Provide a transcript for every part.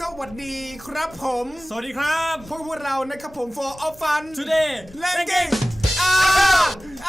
สวัสดีครับผม สวัสดีครับ พวกพวกเรานะครับผม for of fun today เล่นเก่งอ้า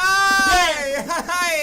อ้าเฮ้ย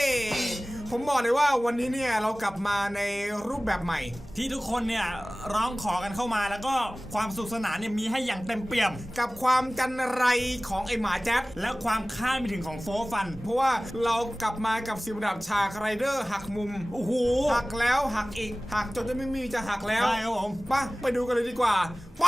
ผมบอกเลยว่าวันนี้เนี่ยเรากลับมาในรูปแบบใหม่ ที่ทุกคนเนี่ยร้องขอกันเข้ามาแล้วก็ความสุขสนานเนี่ยมีให้อย่างเต็มเปี่ยม กับความจันไรของไอหมาแจ๊ดและความคาดไม่ถึงของโฟฟัน เพราะว่าเรากลับมากับสิบดับฉากไรเดอร์หักมุมโอ้โหหักแล้วหักอีกหักจนจะไม่มีจะหักแล้วใช่ครับผมไปไปดูกันเลยดีกว่า ไป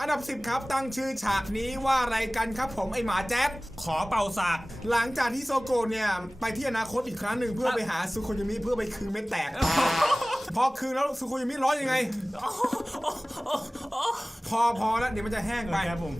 อันดับ 10 ครับ ตั้งชื่อฉากนี้ว่าอะไรกันครับผมไอหมาแจ๊ดขอเป่าสากหลังจากที่โซโกะเนี่ยไปที่อนาคตอีกครั้งหนึ่งเพื่อไปหาสุโคยามิเพื่อไปคืนเม็ดแตก พอคืนแล้วสุโคยามิร้อนยังไง พอพอแล้วเดี๋ยวมันจะแห้งไปครับผม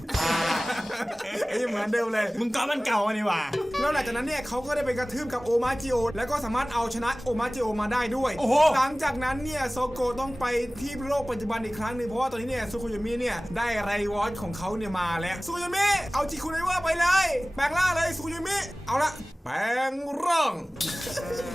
ไอ้ยังเหมือนเดิมเลย มึงก็มันเก่ามานี่หว่าแล้วหลังจากนั้นเนี่ยเขาก็ได้ไปกระทืบกับโอมาจิโอ แล้วก็สามารถเอาชนะโอมาจิโอมาได้ด้วย โอ้โห หลังจากนั้นเนี่ยโซโกะต้องไปที่โลกปัจจุบันอีกครั้งหนึ่งเพราะว่าตอนนี้เนี่ยสุโคยามิเนี่ยได้ไรวอตของเขาเนี่ยมาแล้วสุโคยามิเอาจิคุไนว่าไปเลยแปลงร่างเลยสุโคยามิเอาละแปลงร่าง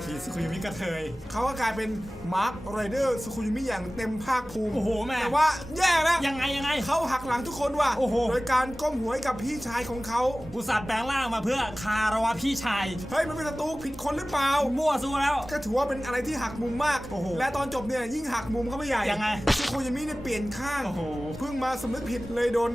พี่สุขุยมิกระเทย เขาก็กลายเป็นมาร์คไรเดอร์สุโคยามิอย่างเต็มภาคภูมิ โอ้โหแม่แต่ว่าแย่แล้วยังไงยังไง เขาหักหลังทุกคนว่ะโอ้โห โดยการก้มหัวให้กับพี่ชายของเขาอุตส่าห์แปลงร่างมาเพื่อคารวะพี่ชาย เฮ้ยมันเป็นศัตรูผิดคนหรือเปล่า มั่วสู้แล้ว ก็ถือว่าเป็นอะไรที่หักมุมมาก โอ้โห และตอนจบเนี่ยยิ่งหักมุมเข้าไปใหญ่ยังไง สุโคยามิเนี่ยเปลี่ยนข้าง โอ้โห เพิ่งมาสำนึกผิดเลยโดน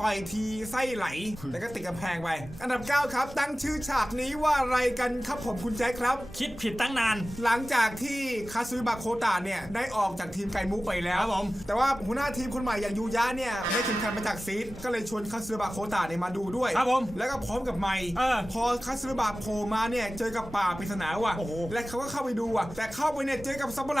ต่อยทีไส้ไหลแล้วก็ติดกำแพงไป อันดับ 9 ครับ ตั้งชื่อฉากนี้ว่าอะไรกันครับผมคุณแจ็คครับ คิดผิดตั้งนาน หลังจากที่คาซุบะโคตะเนี่ยได้ออกจากทีมไกมุไปแล้วครับผมแต่ว่าหัวหน้าทีมคนใหม่อย่างยูยะเนี่ยได้ถึงคันมาจากซีดก็เลยชวนคาซุบะโคตะเนี่ยมาดูด้วยครับผมแล้วก็พร้อมกับไมค์เออ พอคาซุบะโผล่มาเนี่ยเจอกับป่าปริศนาว่ะโอ้โห และเขาก็เข้าไปดูว่ะแต่เข้าไปเนี่ยเจอกับสัตว์ประหล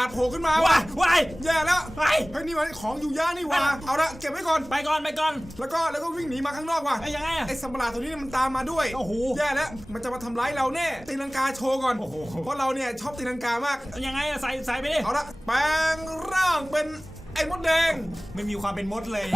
าดโผล่ขึ้นมาว้าว่ะยว้ายแย่แล้วว้ายเฮ้ยนี่มันของยูยะนี่ว่ะเออเอาละเก็บไว้ก่อน ไปก่อนไปก่อน แล้วก็แล้วก็วิ่งหนีมาข้างนอกว่ะไอ้ยังไงอะไอ้สัตว์ประหลาดตัวนี้เนี่ยมันตามมาด้วยโอ้โหแย่แล้วมันจะมาทำร้ายเราแน่ตีลังกาโชว์ก่อนโอ้โห เพราะเราเนี่ยชอบตีลังกามากยังไงอะใส่ใส่ไปดิเอาละแปลงร่างเป็นไอ้มดแดง ไม่มีความเป็นมดเลย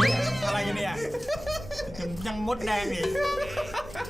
อะไรกันเนี่ยยังยังมดแดงอีก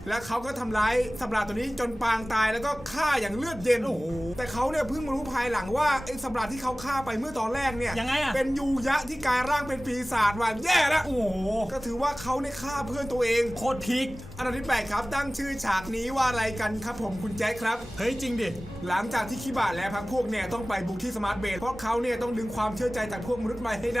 แล้วเขาก็ทำร้ายสัตว์ประหลาดตัวนี้จนปางตายแล้วก็ฆ่าอย่างเลือดเย็นโอ้โหแต่เขาเนี่ยเพิ่งมารู้ภายหลังว่าไอ้สัตว์ประหลาดที่เขาฆ่าไปเมื่อตอนแรกเนี่ยยังไงอะเป็นยูยะที่กลายร่างเป็นปีศาจว่ะแย่แล้วโอ้โหก็ถือว่าเขาเนี่ยฆ่าเพื่อนตัวเองโคตรพีคอันดับที่แปดครับตั้งชื่อฉากนี้ว่าอะไรกันครับผมคุณแจ็คครับ เฮ้ยจริงดิ หลังจากที่คิบะและพักพวกเนี่ยต้องไปบุกที่สมาร์ทเบสเพราะเขาเนี่ยต้องดึงความเชื่อใจจากพวกมนุษย์ใหม่ให้ไ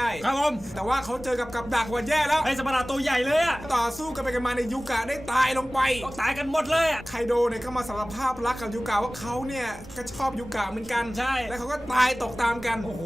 ด้ ครับผม แต่ว่าเขาเจอกับกับดักว่าแย่แล้วไอ้สตว์ปาร์ตัวใหญ่เลยอะต่อสู้กันไปกันมาในยูกะได้ตายลงไปต้องตายกันหมดเลยอะไคโดเนี่ยก็มาสารภาพรักกับยูกะว่าเขาเนี่ยก็ชอบยูกะเหมือนกัน ใช่ และเขาก็ตายตกตามกัน โอ้โห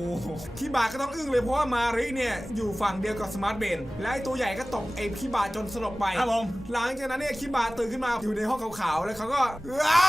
คิบะก็ต้องอึ้งเลยเพราะว่ามาริเนี่ยอยู่ฝั่งเดียวกับสมาร์ทเบนและไอ้ตัวใหญ่ก็ตกไอ้คิบะจนสลบไปครับผม หลังจากนั้นเนี่ยคิบะตื่นขึ้นมาอยู่ในห้องขาวๆแล้วเขาก็อ้า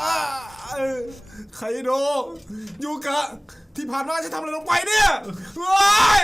อ้าเออไคโดยูกะที่ผ่านมาจะทำอะไรลงไปเนี่ยว้าย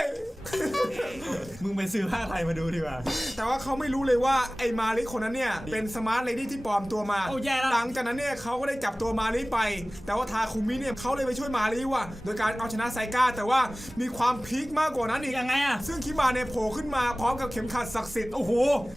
มึงไปซื้อผ้าไทยมาดูดีกว่า แต่ว่าเขาไม่รู้เลยว่าไอ้มาริคนนั้นเนี่ย เป็นสมาร์ทเลดี้ที่ปลอมตัวมา โอ้แย่แล้ว หลังจากนั้นเนี่ยเขาก็ได้จับตัวมาริไป แต่ว่าทาคุมิเนี่ยเขาเลยไปช่วยมาริว่ะโดยการเอาชนะไซก้า แต่ว่ามีความพีคมากกว่านั้นอีก ยังไงอะซึ่งคิบาเนี่ยโผล่ขึ้นมาพร้อมกับเข็มขัดศักดิ์สิทธิ์โอ้โห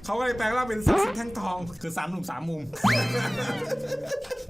เขาก็เลยแปลงร่างเป็นศักดิ์สิทธิ์แท่งทอง คือสามหนุ่มสามมุม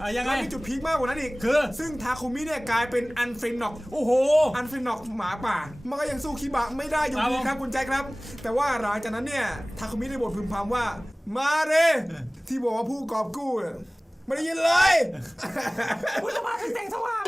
อะยังไง แล้วมีจุดพีคมากกว่านั้นอีก คือ ซึ่งทาคุมิเนี่ยกลายเป็นอันฟินนอก โอ้โห อันฟินนอกหมาป่า มันก็ยังสู้คิบะไม่ได้อยู่ครับดีผมครับคุณแจ็คครับ แต่ว่าหลังจากนั้นเนี่ยทาคุมิได้บทพึมพำว่า มาเรที่บอกว่าผู้กอบกู้เนี่ยไม่ได้ยินเลยพุทธมาแสงสว่าง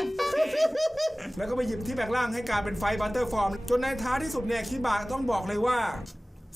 แล้วก็ไปหยิบที่แบกล่างให้กลายเป็นไฟบัตเตอร์ฟอร์ม จนในท้ายที่สุดเนี่ยคิบะต้องบอกเลยว่า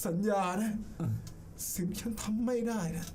สัญญานะ สิ่งที่ฉันทำไม่ได้นะ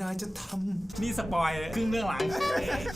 นายจะทำนี่สปอยครึ่งเรื่องหลัง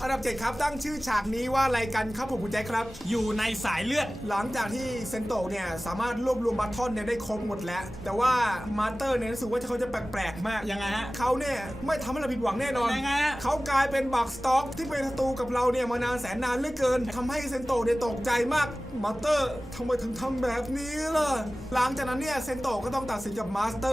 อันดับเจ็ดครับตั้งชื่อฉากนี้ว่าอะไรกันครับผมคุณแจ็คครับ อยู่ในสายเลือด หลังจากที่เซนโตะเนี่ยสามารถรวบรวมบัตทอนเนี่ยได้ครบหมดแล้ว แต่ว่ามาสเตอร์เนี่ยรู้สึกว่าเขาจะแปลกๆ มากยังไงฮะเขาเนี่ยไม่ทำให้เราผิดหวังแน่นอนยังไงฮะ เขากลายเป็นบักสต็อกที่เป็นศัตรูกับเราเนี่ยมานานแสนนานเหลือเกินทำให้เซนโตะเนี่ยตกใจมากมาสเตอร์ทำไมถึงทำแบบนี้ล่ะหลังจากนั้นเนี่ยเซนโตะก็ต้องตัดสินกับมาสเตอ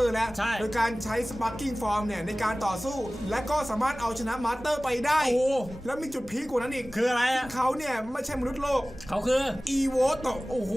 ร์แล้วใช่ โดยการใช้สปาร์กิ้งฟอร์มเนี่ยในการต่อสู้ และก็สามารถเอาชนะมาสเตอร์ไปได้ โอ้แล้วมีจุดพีคกว่านั้นอีกคืออะไรอะเขาเนี่ยไม่ใช่มนุษย์โลกเขาคือ อีโวโตโอ้โห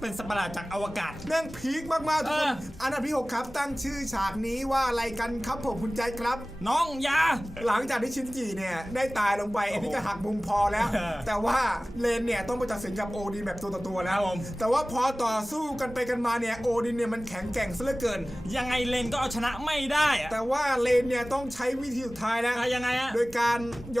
เป็นสัตว์ประหลาดจากอวกาศแม่งพีคมากๆทุกคนเอออันดับที่6ครับตั้งชื่อฉากนี้ว่าอะไรกันครับผมคุณใจครับ น้องอยา หลังจากที่ชินจิเนี่ยได้ตายลงไปอันนี้ก็หักมุมพอแล้ว เออแต่ว่าเลนเนี่ยต้องไปตัดสินกับโอดินแบบตัวต่อตัวแล้วครับผม แต่ว่าพอต่อสู้กันไปกันมาเนี่ยโอดินเนี่ยมันแข็งแกร่งซะเหลือเกิน ยังไงเลนก็เอาชนะไม่ได้อะ แต่ว่าเลนเนี่ยต้องใช้วิธีสุดท้ายแล้วอะยังไงอะโดยการย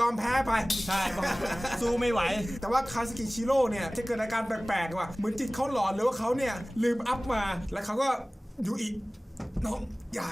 อมแพ้ไป ใช่บอกสู้ไม่ไหว แต่ว่าคาสกิชิโร่เนี่ยจะเกิดอาการแปลกๆว่ะเหมือนจิตเขาหลอนหรือว่าเขาเนี่ยลืมอัพมาแล้วเขาก็อยู่อีกน้องอย่า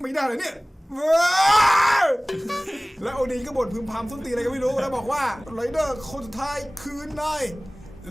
ไม่ได้เลยเนี่ยว้าวแล้วโอดีนก็บ่นพึมพำส้นตีนอะไรก็ไม่รู้แล้วบอกว่าไรเดอร์คนสุดท้ายคือนาย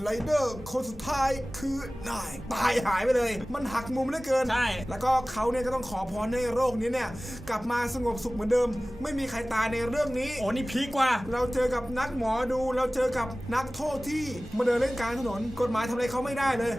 ไรเดอร์คนสุดท้ายคือนายตายหายไปเลย มันหักมุมเหลือเกินใช่ แล้วก็เขาเนี่ยก็ต้องขอพรให้โรคนี้เนี่ยกลับมาสงบสุขเหมือนเดิม ไม่มีใครตายในเรื่องนี้ โอ้นี่พีคกว่า เราเจอกับนักหมอดู เราเจอกับนักโทษที่มาเดินเล่นกลางถนน กฎหมายทำอะไรเขาไม่ได้เลย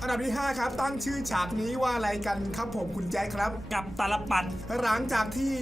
อันดับที่ 5 ครับ ตั้งชื่อฉากนี้ว่าอะไรกันครับผมคุณแจ๊คครับ กับ ตาลปัด หลังจากที่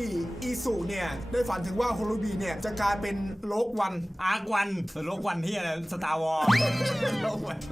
อีสุเนี่ย ได้ฝันถึงว่าโฮโลบีเนี่ย จะกลายเป็นโลกวัน อาร์กวันโลกวันที่อะไรสตาร์วอล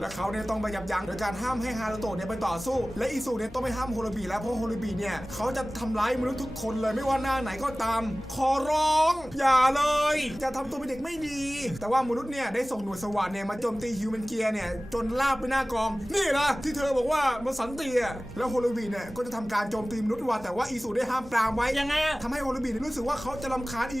และเขาเนี่ยต้องไปยับยั้งโดยการห้ามให้ฮารุโตะเนี่ยไปต่อสู้ และอีสุเนี่ยต้องไปห้ามโฮโลบีแล้วเพราะโฮโลบีเนี่ยเขาจะทำร้ายมนุษย์ทุกคนเลยไม่ว่าหน้าไหนก็ตาม ขอร้อง อย่าเลยอย่าทำตัวเป็นเด็กไม่ดี แต่ว่ามนุษย์เนี่ยได้ส่งหน่วยสวัสดเนี่ยมาโจมตีฮิวแมนเกียร์เนี่ยจนลาบไปหน้ากอง นี่นะที่เธอบอกว่ามันสันติอะแล้วโฮโลบีเนี่ยก็จะทำการโจมตีมนุษย์ว่าแต่ว่าอีสุได้ห้ามปรามไว้ยังไงอะทำให้โฮโลบีเนี่ยรู้สึกว่าเขาจะรำคาญอี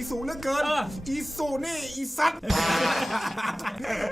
สุเหลือเกิน เอออีสุนี่อีสัตว์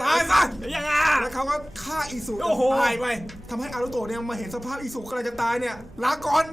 ตายซะยังไงแล้วเขาก็ฆ่าอีสุโอ้โห ตายไปทำให้อารุโตะเนี่ยมาเห็นสภาพอีสุกำลังจะตายเนี่ยลาก่อน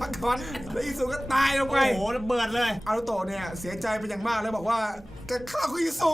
ลาก่อนแล้วอีสุก็ตายลงไป โอ้โหระเบิดเลย อารุโตะเนี่ยเสียใจเป็นอย่างมากแล้วบอกว่าแกฆ่าคุณอีสุ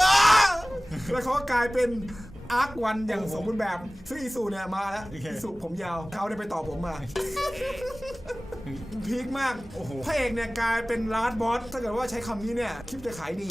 อ้าแล้วเขาก็กลายเป็น อาร์ควันอย่างสมบูรณ์แบบ ซึ่งอีสุเนี่ยมาแล้วโอเคอีสุผมยาวเขาได้ไปต่อผมมา พีคมากโอ้โหพระเอกเนี่ยกลายเป็นลาร์ดบอสถ้าเกิดว่าใช้คำนี้เนี่ย คลิปจะขายดี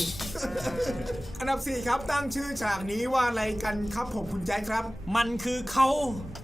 อันดับ 4 ครับตั้งชื่อฉากนี้ว่าอะไรกันครับผมคุณแจ็คครับ มันคือเขา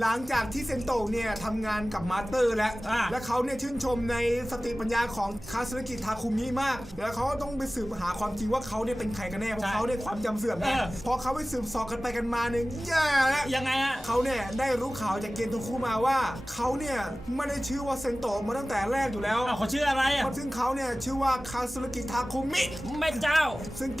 หลังจากที่เซนโตะเนี่ยทำงานกับมาสเตอร์แล้ว อ่า และเขาเนี่ยชื่นชมในสติปัญญาของคาสกิทาคุมิมาก แล้วเขาก็ต้องไปสืบหาความจริงว่าเขาเนี่ยเป็นใครกันแน่ เพราะเขาเนี่ยความจำเสื่อมนะพอเขาไปสืบสอบกันไปกันมาเนี่ยแย่แล้ว ยังไงอะเขาเนี่ยได้รู้ข่าวจากเกนโทคุมาว่า เขาเนี่ยไม่ได้ชื่อว่าเซนโตะมาตั้งแต่แรกอยู่แล้วอ้าวเขาชื่ออะไรอะซึ่งเขาเนี่ยชื่อว่าคาสุรกิทาคุมิ แม่เจ้า ซึ่งแ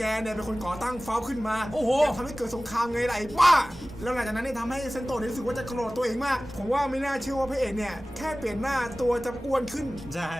กเนี่ยเป็นคนก่อตั้งเฟาขึ้นมาโอ้โหทำให้เกิดสงครามไงล่ะไอ้บ้า แล้วหลังจากนั้นเนี่ยทำให้เซนโตะเนี่ยรู้สึกว่าจะโกรธตัวเองมาก ผมว่าไม่น่าเชื่อว่าพระเอกเนี่ย แค่เปลี่ยนหน้าตัวจะอ้วนขึ้น ใช่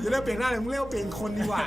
อย่าเรียกเปลี่ยนหน้าเลยมึงเรียกว่าเปลี่ยนคนดีกว่า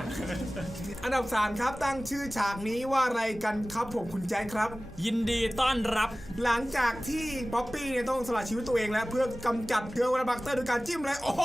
อันดับสามครับตั้งชื่อฉากนี้ว่าอะไรกันครับผมคุณแจ๊คครับ ยินดีต้อนรับ หลังจากที่ป๊อปปี้เนี่ยต้องสละชีวิตตัวเองแล้วเพื่อกำจัดเชื้อไวรัสบัคเตอร์โดยการจิ้มเลยโอ้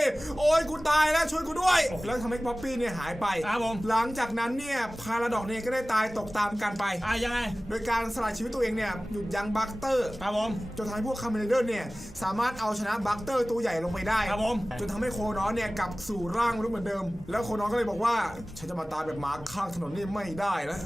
ยโอ้ยกูตายแล้วช่วยกูด้วย แล้วทำให้ป๊อปปี้เนี่ยหายไป ครับผม หลังจากนั้นเนี่ยพาราดอกเนี่ยก็ได้ตายตกตามกันไป อะยังไงโดยการสละชีวิตตัวเองเนี่ยหยุดยั้งบัคเตอร์ ครับผม จนทำให้พวกคาเมเดอร์เนี่ยสามารถเอาชนะบัคเตอร์ตัวใหญ่ลงไปได้ ครับผม จนทำให้โคนอนเนี่ยกลับสู่ร่างมนุษย์เหมือนเดิม แล้วโคนอนก็เลยบอกว่า ฉันจะมาตายแบบหมาข้างถนนนี่ไม่ได้แล้ว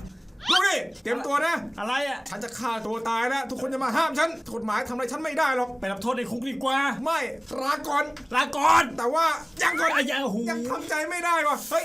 ดูดิเตรียมตัวนะ อะไรอะฉันจะฆ่าตัวตายแล้วทุกคนจะมาห้ามฉันกฎหมายทำอะไรฉันไม่ได้หรอก ไปรับโทษในคุกดีกว่า ไม่ลาก่อน ลาก่อน แต่ว่ายังก่อนอะยังโอ้โหยังทำใจไม่ได้วะเฮ้ย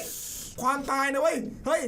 ความตายนะเว้ย เฮ้ย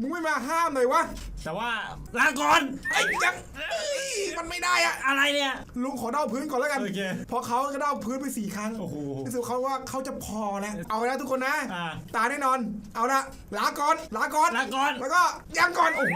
มึงไม่มาห้ามหน่อยวะแต่ว่าลาก่อนไอ้ยยังเอ้ยมันไม่ได้อะอะไรเนี่ย ลุงขอเด้าพื้นก่อนแล้วกันโอเคพอเขาก็เด้าพื้นไปสี่ครั้งโอ้โหรู้สึกเขาว่าเขาจะพอแล้วเอาแล้วทุกคนนะ อ่าตายแน่นอน เอาละลาก่อนลาก่อนลาก่อนแล้วก็ยังก่อนโอ้โห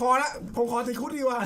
พอละผมขอติดคุกดีกว่า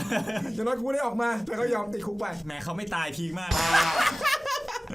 เดี๋ยวน้อยกูได้ออกมาแล้วก็ยอมติดคุกไป แหมเขาไม่ตายพีคมาก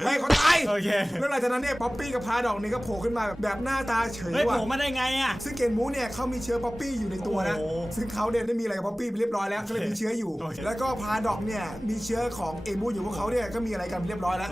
ไม่เขาตายโอเค แล้วหลังจากนั้นเนี่ยป๊อปปี้กับพาดอกนี่ก็โผล่ขึ้นมาแบบแบบหน้าตาเฉยเฮ้ยว่ะ ผมมาได้ไงอะซึ่งเกนมูเนี่ยเขามีเชื้อป๊อปปี้อยู่ในตัวนะ โอ้โหซึ่งเขาเนี่ยได้มีอะไรกับป๊อปปี้ไปเรียบร้อยแล้วก็เลยมีเชื้ออยู่ โอเค แล้วก็พาดอกเนี่ยมีเชื้อของเอมูอยู่พวกเขาเนี่ยก็มีอะไรกันเรียบร้อยแล้ว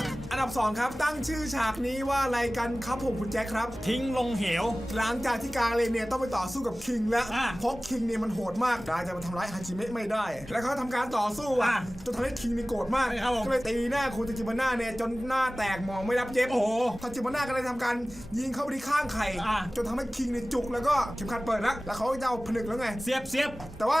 อันดับ2ครับตั้งชื่อฉากนี้ว่าอะไรกันครับผมคุณแจ็คครับ ทิ้งลงเหว หลังจากที่กลางเลนเนี่ยต้องไปต่อสู้กับคิงแล้วอะเพราะคิงเนี่ยมันโหดมากกลายจะมาทำร้ายฮาจิเมะไม่ได้ แล้วเขาทำการต่อสู้อะอะจนทำให้คิงนี่โกรธมาก ครับผม ก็เลยตีหน้าคุณตาจิบาน่าน่าเนี่ยจนหน้าแตกหมองไม่รับเจ็บโอ้โหทันจิบาน่าก็เลยทำการยิงเข้าไปที่ข้างไข่อะ จนทำให้คิงเนี่ยจุกแล้วก็เข็มขัดเปิดแล้วแล้วเขาจะเอาผนึกแล้วไง เสียบเสียบแต่ว่า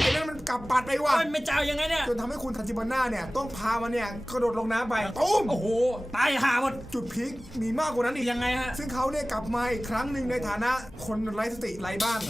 ไอ้นั่นมันกลับปัดไปว่ะ เอ้ยไม่เจ้ายังไงเนี่ย จนทำให้คุณทันจิบาน่าเนี่ยต้องพามันเนี่ยกระโดดลงน้ำไปตุ้มโอ้โห ตายหาหมด จุดพีคมีมากกว่านั้นอีก ยังไงฮะ ซึ่งเขาเนี่ยกลับมาอีกครั้งหนึ่งในฐานะคนไร้สติไร้บ้าน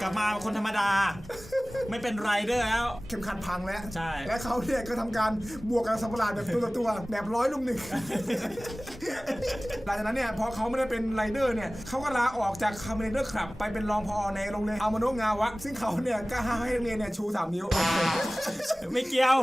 กลับมาคนธรรมดา ไม่เป็นไรเดอร์แล้ว เข็มขัดพังแล้วใช่ และเขาเนี่ยก็ทำการบวกกับสัตว์ประหลาดแบบตัวต่อตัว แบบร้อยลุมหนึ่ง หลังจากนั้นเนี่ยพอเขาไม่ได้เป็นไรเดอร์เนี่ยเขาก็ลาออกจากคาเมนเดอร์คลับ ไปเป็นรองพอในโรงเรียนอามาโนะงาวะ ซึ่งเขาเนี่ยก็ให้นักเรียนเนี่ยชูสามนิ้ว ไม่เกี่ยว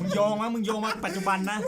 มึงโยงมามึงโยงมาปัจจุบันนะ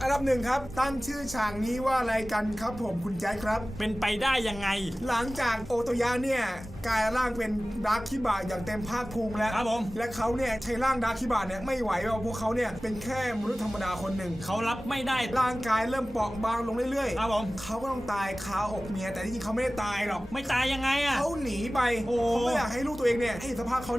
อันดับหนึ่งครับ ตั้งชื่อฉากนี้ว่าอะไรกันครับผมคุณแจ๊คครับ เป็นไปได้ยังไง หลังจากโอโตยะเนี่ยกลายร่างเป็นดาร์คคิบะอย่างเต็มภาคภูมิแล้วครับผม และเขาเนี่ยใช้ร่างดาร์คคิบะเนี่ยไม่ไหวเพราะพวกเขาเนี่ยเป็นแค่มนุษย์ธรรมดาคนหนึ่ง เขารับไม่ได้ ร่างกายเริ่มเปราะบางลงเรื่อยครับผม เขาก็ต้องตายคาอกเมีย แต่ที่จริงเขาไม่ได้ตายหรอก ไม่ตายยังไงอะเขาหนีไปโอ้เขาไม่อยากให้ลูกตัวเองเนี่ยให้เห็นสภาพเขาเ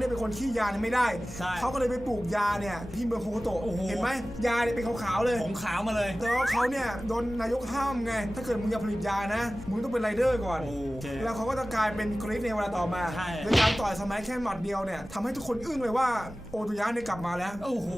นี่ยเป็นคนขี้ยาเนี่ยไม่ได้ ใช่เขาก็เลยไปปลูกยาเนี่ยที่เมืองโคโกโตะโอ้โห เห็นไหมยาเนี่ยเป็นขาวๆเลย ผมขาวมาเลยแต่ว่าเขาเนี่ยโดนนายกห้ามไง ถ้าเกิดมึงจะผลิตยานะ มึงต้องเป็นไรเดอร์ก่อน โอเค แล้วเขาก็จะกลายเป็นกรีซในเวลาต่อมาใช่โดยการต่อยสมัยแค่หมัดเดียวเนี่ยทำให้ทุกคนอึ้งเลยว่าโอตุยะเนี่ยกลับมาแล้ว โอ้โห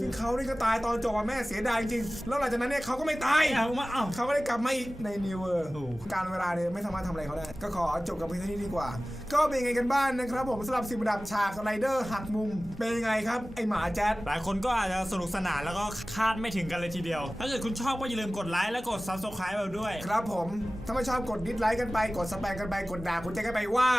ซึ่งเขานี่ก็ตายตอนจบอะแม่เสียดายจริงๆแล้วหลังจากนั้นเนี่ยเขาก็ไม่ตาย เอามาเอ้าเขาก็ได้กลับมาอีกในนิวเวอร์โอ้การเวลาเนี่ยไม่สามารถทำอะไรเขาได้ ก็ขอจบกับเพียงเท่านี้ดีกว่า ก็เป็นยังไงกันบ้างนะครับผมสำหรับสิบดับฉากไรเดอร์หักมุม เป็นยังไงครับ ไอหมาแจ๊ดหลายคนก็อาจจะสนุกสนานแล้วก็คาดไม่ถึงกันเลยทีเดียว ถ้าเกิดคุณชอบก็อย่าลืมกดไลค์และกด subscribe เราด้วย ครับผม ถ้าไม่ชอบกดดิสไลค์กันไป กดสแปมกันไป กดด่าคุณแจ๊ดกันไปว่า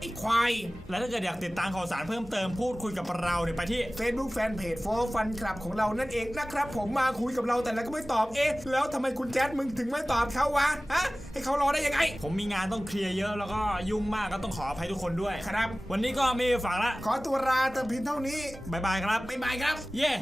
ไอ้ควาย และถ้าเกิดอยากติดตามข่าวสารเพิ่มเติมพูดคุยกับเราเนี่ยไปที่ Facebook Fanpage for Fun Club ของเรานั่นเองนะครับ ผมมาคุยกับเราแต่แล้วก็ไม่ตอบเอ๊ะแล้วทำไมคุณแจ๊ดมึงถึงไม่ตอบเขาวะฮะให้เขารอได้ยังไง ผมมีงานต้องเคลียร์เยอะแล้วก็ยุ่งมากก็ต้องขออภัยทุกคนด้วย ครับ วันนี้ก็ไม่ฝากละขอตัวลาแต่เพียงเท่านี้บายบายครับบ๊ายบายครับ เย้